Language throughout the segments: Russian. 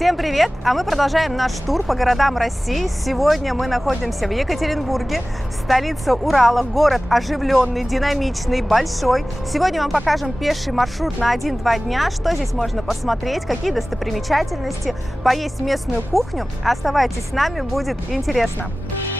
Всем привет! А мы продолжаем наш тур по городам России. Сегодня мы находимся в Екатеринбурге, столица Урала, город оживленный, динамичный, большой. Сегодня вам покажем пеший маршрут на 1-2 дня, что здесь можно посмотреть, какие достопримечательности, поесть местную кухню. Оставайтесь с нами, будет интересно. А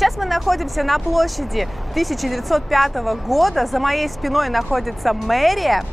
сейчас мы находимся на площади 1905 года. За моей спиной находится мэрия.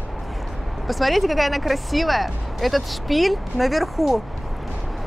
Посмотрите, какая она красивая. Этот шпиль наверху.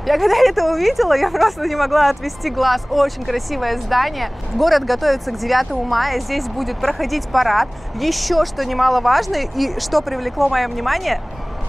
Я когда это увидела, я просто не могла отвести глаз. Очень красивое здание. Город готовится к 9 мая. Здесь будет проходить парад. Еще что немаловажно и что привлекло мое внимание,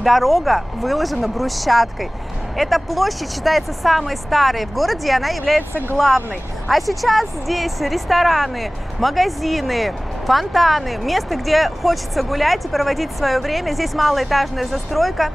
дорога выложена брусчаткой. Эта площадь считается самой старой в городе, и она является главной. А сейчас здесь рестораны, магазины, фонтаны, место, где хочется гулять и проводить свое время. Здесь малоэтажная застройка.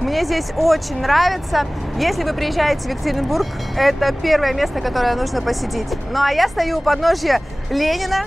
Мне здесь очень нравится. Если вы приезжаете в Екатеринбург, это первое место, которое нужно посетить. Ну а я стою у подножья Ленина.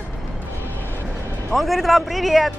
Он говорит вам привет.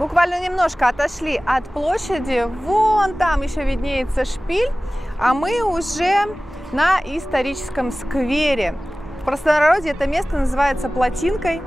Буквально немножко отошли от площади. Вон там еще виднеется шпиль, а мы уже на историческом сквере. В простонародье это место называется Плотинкой.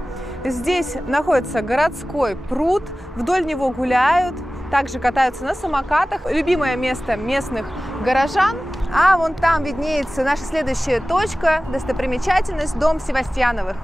Здесь находится городской пруд, вдоль него гуляют, также катаются на самокатах. Любимое место местных горожан. А вон там виднеется наша следующая точка, достопримечательность, дом Севастьяновых.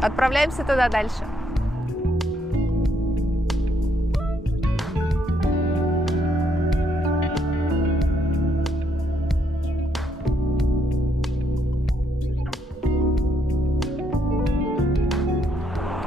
Отправляемся туда дальше.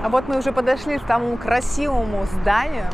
А вот мы уже подошли к тому красивому зданию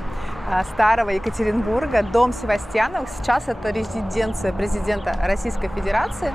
а, старого Екатеринбурга, дом Севастьянов. Сейчас это резиденция президента Российской Федерации.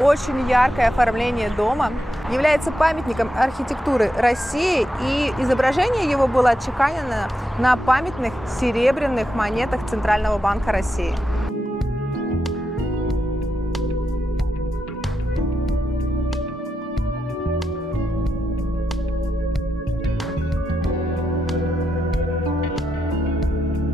Очень яркое оформление дома. Является памятником архитектуры России, и изображение его было отчеканено на памятных серебряных монетах Центрального банка России.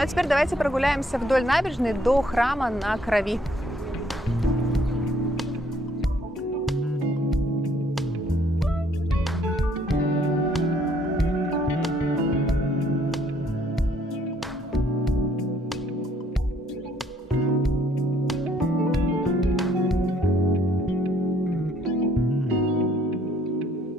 Ну а теперь давайте прогуляемся вдоль набережной до храма на Крови.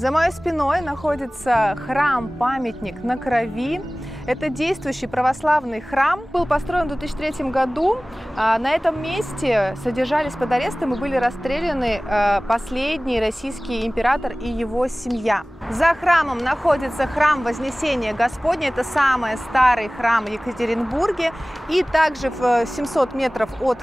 За моей спиной находится храм-памятник на Крови. Это действующий православный храм. Был построен в 2003 году. На этом месте содержались под арестом и были расстреляны последний российский император и его семья. За храмом находится храм Вознесения Господня. Это самый старый храм в Екатеринбурге. И также в 700 метров от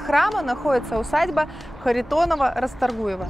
храма находится усадьба Харитонова-Расторгуева.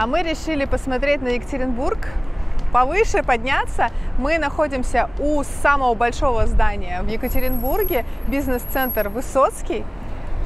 А мы решили посмотреть на Екатеринбург повыше, подняться. Мы находимся у самого большого здания в Екатеринбурге, бизнес-центр Высоцкий.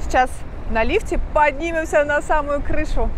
Сейчас на лифте поднимемся на самую крышу.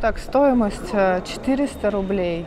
Так, стоимость 400 рублей,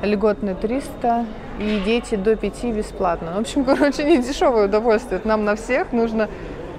льготный 300 и дети до 5 бесплатно. В общем, короче, не дешевое удовольствие. Нам на всех нужно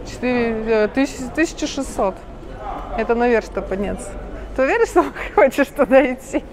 4, 1600. Это наверх, чтобы подняться. Ты уверен, что хочешь туда идти?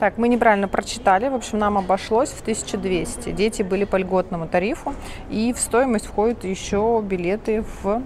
Так, мы неправильно прочитали. В общем, нам обошлось в 1200. Дети были по льготному тарифу. И в стоимость входят еще билеты в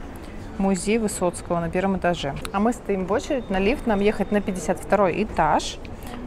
музей Высоцкого на первом этаже. А мы стоим в очередь на лифт, нам ехать на 52 этаж.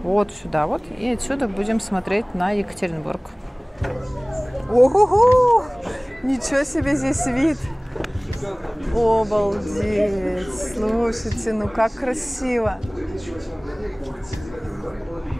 Вот сюда вот. И отсюда будем смотреть на Екатеринбург. Ого! Ничего себе здесь вид! Обалдеть! Слушайте, ну как красиво!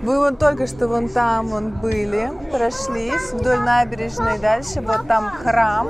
Вы вон только что вон там вон были, прошлись вдоль набережной, дальше вот там храм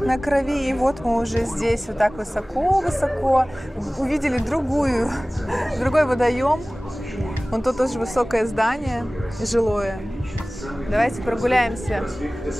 на крови, и вот мы уже здесь вот так высоко-высоко увидели другую, другой водоем. Вон тут тоже высокое здание жилое. Давайте прогуляемся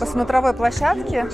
по смотровой площадке.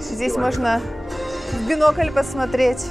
Здесь можно в бинокль посмотреть.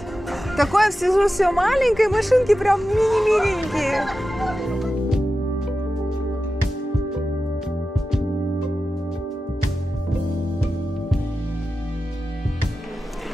Такое все, все маленькое, машинки прям мини-миленькие.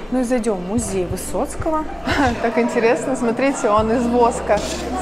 Ну и зайдем в музей Высоцкого. Так интересно, смотрите, он из воска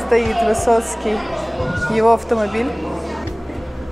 стоит, Высоцкий, его автомобиль.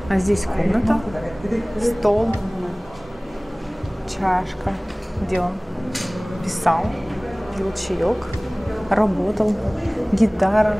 А здесь комната, стол, чашка, где он писал, пил чаек, работал, гитара,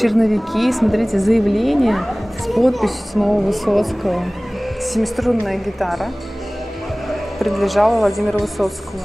черновики, смотрите, заявление с подписью самого Высоцкого. Семиструнная гитара принадлежала Владимиру Высоцкому.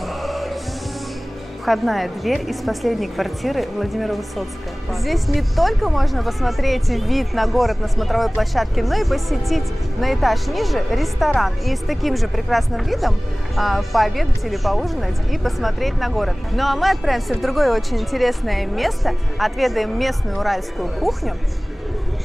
Входная дверь из последней квартиры Владимира Высоцкого. Здесь не только можно посмотреть вид на город на смотровой площадке, но и посетить на этаж ниже ресторан и с таким же прекрасным видом а, пообедать или поужинать и посмотреть на город. Ну а мы отправимся в другое очень интересное место, отведаем местную уральскую кухню.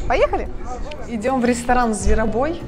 Поехали! Идем в ресторан «Зверобой»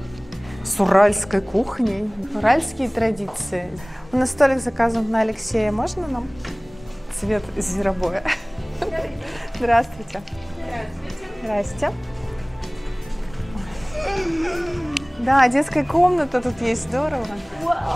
с уральской кухней, уральские традиции. У нас столик заказан на Алексея. Можно нам? Цвет зверобоя. Здравствуйте. Здравствуйте. Да, детская комната тут есть, здорово.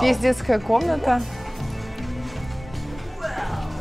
Есть детская комната.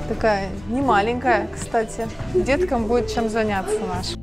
Такая не маленькая, кстати. Деткам будет чем заняться наш.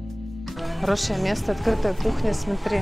Хорошее место, открытая кухня, смотри.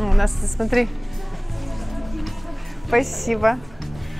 У нас, смотри. Спасибо.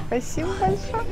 Спасибо большое.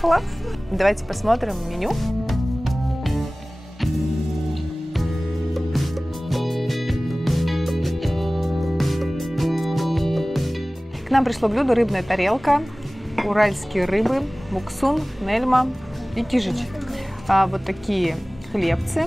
Класс. Давайте посмотрим меню. К нам пришло блюдо рыбная тарелка, уральские рыбы, муксун, нельма и кижич. А, вот такие хлебцы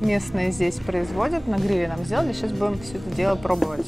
местные здесь производят, на гриле нам сделали. Сейчас будем все это дело пробовать.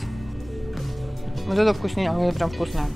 Вот это вкуснее, а это прям вкусное.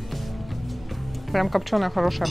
Прям копченая, хорошая.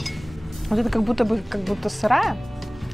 Вот это как будто бы как будто сырая,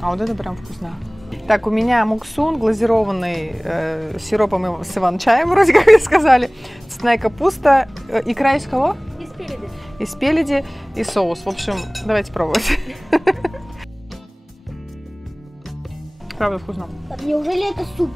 а вот это прям вкусная. Так, у меня муксун, глазированный э, сиропом с иван-чаем, вроде как мне сказали. Цветная капуста, э, икра из кого? Из пеледи. Из пеледи и соус. В общем, давайте пробовать. Правда вкусно. Неужели это суп?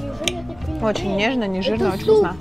Неужели это? Очень нежно, не жирно, очень суп. вкусно.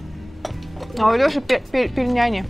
А у Леши пе- пе- да.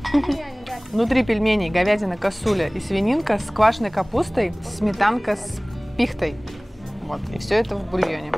Внутри пельменей говядина, косуля и свининка с квашеной капустой, сметанка с пихтой. Вот, и все это в бульоне.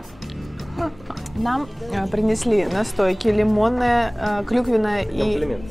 Нам э, принесли настойки лимонная, э, клюквенная и... Комплимент.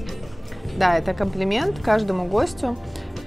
Да, это комплимент каждому гостю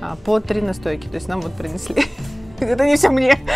а, по три настойки. То есть нам вот принесли. Это не все мне.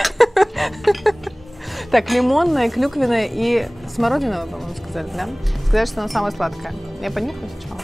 Так, лимонная, клюквенная и смородиновая, по-моему, сказали, да? Сказали, что она самая сладкая. Я понюхаю сначала.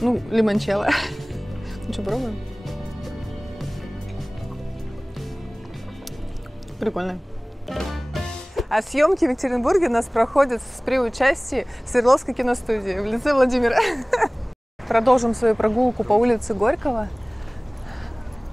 Ну, лимончелло. Ну что, пробуем? Прикольно. А съемки в Екатеринбурге у нас проходят при участии Свердловской киностудии в лице Владимира. Продолжим свою прогулку по улице Горького.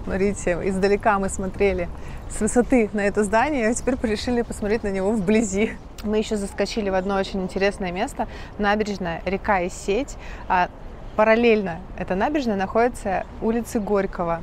Смотрите, издалека мы смотрели с высоты на это здание, а теперь решили посмотреть на него вблизи. Мы еще заскочили в одно очень интересное место. Набережная река и сеть. А параллельно этой набережной находится улица Горького.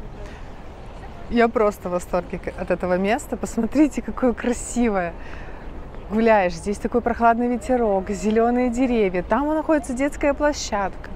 Я просто в восторге от этого места. Посмотрите, какое красивое. Гуляешь, здесь такой прохладный ветерок, зеленые деревья. Там находится детская площадка.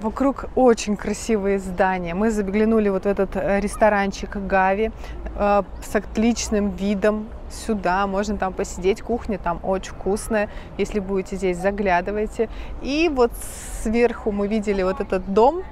Вокруг очень красивые здания. Мы заглянули вот в этот э, ресторанчик Гави э, с отличным видом сюда, можно там посидеть, кухня там очень вкусная, если будете здесь, заглядывайте. И вот сверху мы видели вот этот дом,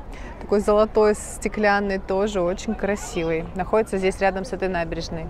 такой золотой, стеклянный, тоже очень красивый. Находится здесь рядом с этой набережной.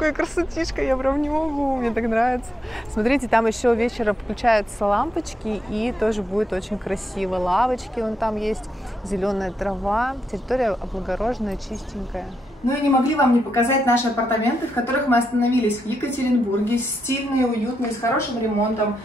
Какая красотишка, я прям не могу, мне так нравится. Смотрите, там еще вечером включаются лампочки, и тоже будет очень красиво. Лавочки вон там есть, зеленая трава, территория облагороженная, чистенькая. Ну и не могли вам не показать наши апартаменты, в которых мы остановились в Екатеринбурге. Стильные, уютные, с хорошим ремонтом.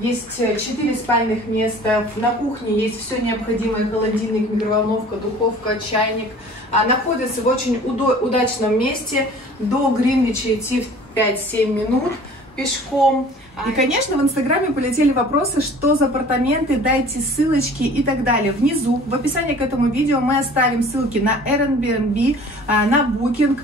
Есть э, четыре спальных места. На кухне есть все необходимое. Холодильник, микроволновка, духовка, чайник. А находится в очень удачном месте. До Гринвича идти в 5-7 минут пешком. И, конечно, в Инстаграме полетели вопросы, что за апартаменты, дайте ссылочки и так далее. Внизу, в описании к этому видео мы оставим ссылки на Airbnb, а, на Booking.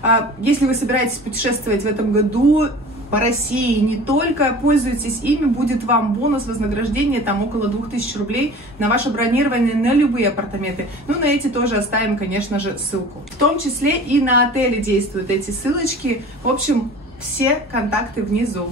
А, если вы собираетесь путешествовать в этом году, по России не только, пользуйтесь ими, будет вам бонус вознаграждения, там около 2000 рублей на ваше бронирование на любые апартаменты. Ну, на эти тоже оставим, конечно же, ссылку. В том числе и на отели действуют эти ссылочки. В общем, все контакты внизу.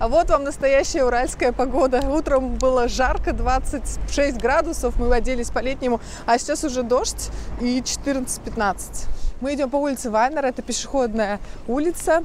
А вот вам настоящая уральская погода. Утром было жарко, 26 градусов, мы оделись по-летнему, а сейчас уже дождь и 14-15. Мы идем по улице Вайнера, это пешеходная улица.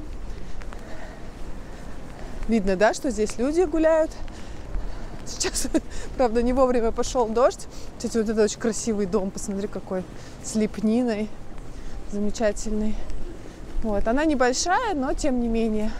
Видно, да, что здесь люди гуляют. Сейчас, правда, не вовремя пошел дождь. Кстати, вот это очень красивый дом, посмотри, какой, с лепниной, замечательный. Вот, она небольшая, но тем не менее.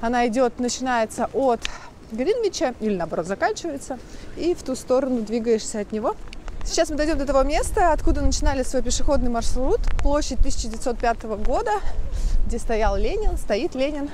Она идет, начинается от Гринвича, или наоборот заканчивается, и в ту сторону двигаешься от него. Сейчас мы дойдем до того места, откуда начинали свой пешеходный маршрут. Площадь 1905 года, где стоял Ленин, стоит Ленин.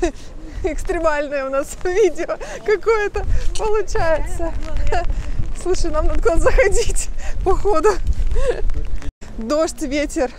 Экстремальное у нас видео какое-то получается. Слушай, нам надо куда заходить, походу. Дождь, ветер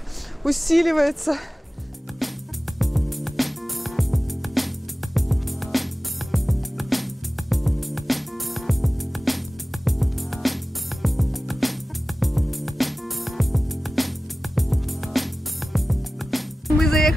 усиливается.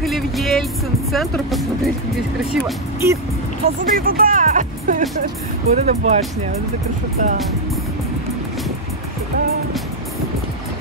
Заехали в Ельцин центр. Посмотрите, как здесь красиво. И посмотри туда! Вот эта башня, вот эта красота.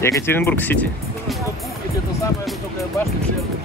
Екатеринбург-Сити. Это самая высокая башня в.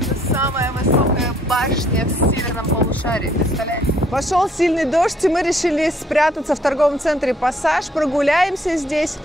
Это самая высокая башня в северном полушарии, представляете? Пошел сильный дождь, и мы решили спрятаться в торговом центре «Пассаж», прогуляемся здесь.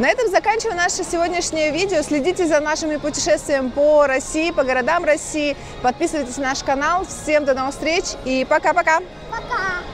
На этом заканчиваю наше сегодняшнее видео. Следите за нашими путешествиями по России, по городам России. Подписывайтесь на наш канал. Всем до новых встреч и пока-пока. Пока. -пока. пока.